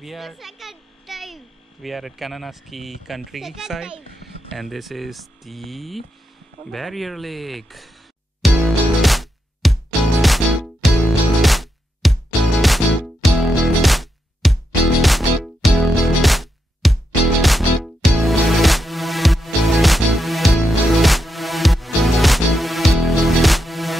We are we are at Kananaski countryside and this is the barrier lake.